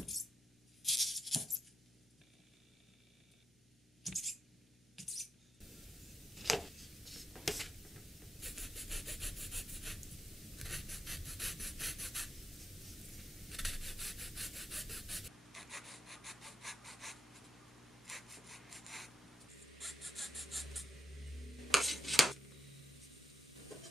Bye.